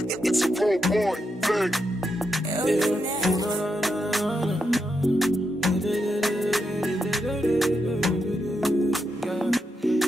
It's a boy thing.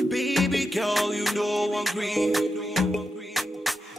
Baby girl, you know I'm green.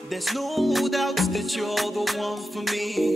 There's no doubt that you're the one for me.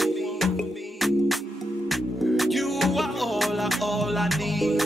You are all I, all I need.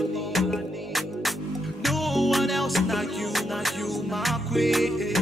No one else, not you, not you, my queen.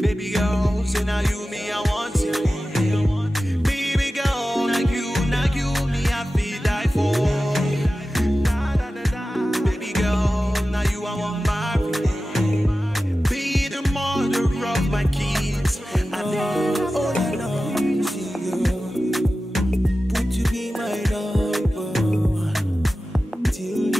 Baby girl, say now you me, I want you. Baby girl, like you, like you, me, I feel die for. Baby girl, now you I want marry. Be the mother of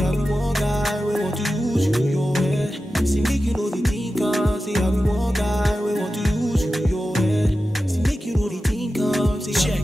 see the the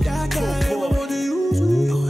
that head.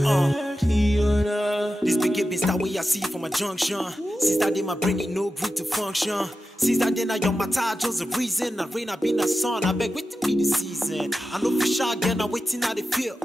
Yeah. This big get start way I see from a junction. Since that day, my brain it no green to function. Since that day, now your matter just a reason. I rain, I been a sun. I beg, wait to be the season. I know for sure again, I'm waiting how they feel.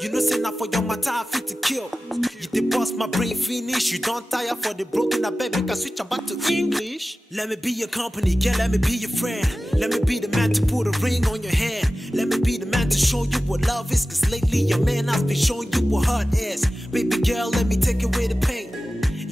You know, say now for your matter, I fit to kill. You the boss, my brain finish. You don't tire for the broken. I beg, make a switch, I'm back to English. Let me be your company, girl, let me be your friend. Let me be the man to put a ring on your hand. Let me be the man to show you what love is. Cause lately, your man has been showing you what hurt is. Baby girl, let me take away the pain.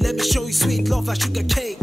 Let me show you sweet love like sugar cake.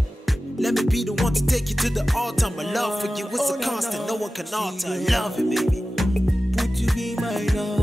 Let me be the one to take you to the altar. My love for you is a oh, constant, no one can alter. Love it, baby. Would you be my number